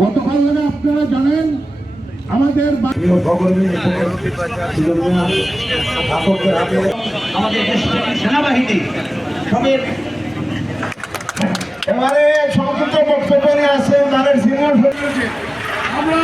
গতকাল থেকে আপনারা জানেন আমাদের আমাদের সেনাবাহিনী সবের এবারে সংক্ষিপ্ত বক্তব্য নিয়ে আসছেন তাদের সিনিয়র আমরা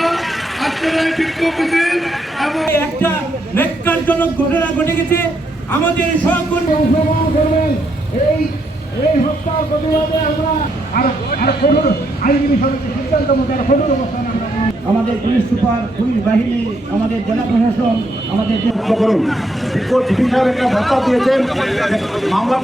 আজকের এই বিক্ষোভে একটা নেককারজনক ঘটনা ঘটে গেছে। আমাদের সহকর্মী এই এই হত্যার প্রতিবাদে আমরা আর আর আইনজীবী সমিতির সিদ্ধান্ত মতো কঠোর অবস্থান আমরা আমাদের পুলিশ সুপার পুলিশ বাহিনী আমাদের জেলা প্রশাসন আমাদের যে করুন একটা ভাতা দিয়েছেন। মামলা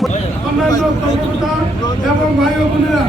অন্যান্য কর্মকর্তা এবং ভাই বোনেরা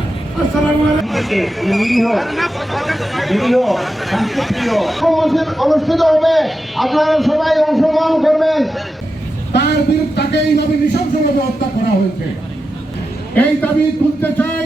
অনুষ্ঠিত হবে। আপনারা সবাই অংশগ্রহণ করবেন। তার বিরুদ্ধে তাকে এইভাবে নৃশংসভাবে হত্যা করা হয়েছে। এই দাবি তুলতে চাই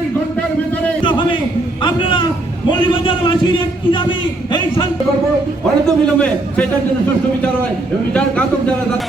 চব্বিশ ঘণ্টার ভেতরে হবে। আপনারা মৌলিবাজারবাসীর একটি দাবি এই শান্তি করব অনেক বিলম্বে সেটার জন্য সুষ্ঠু বিচার হয় এবং বিচার ঘাতক যারা তারা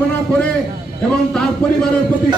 কামনা করে এবং তার পরিবারের প্রতি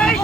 এই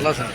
हेलो सर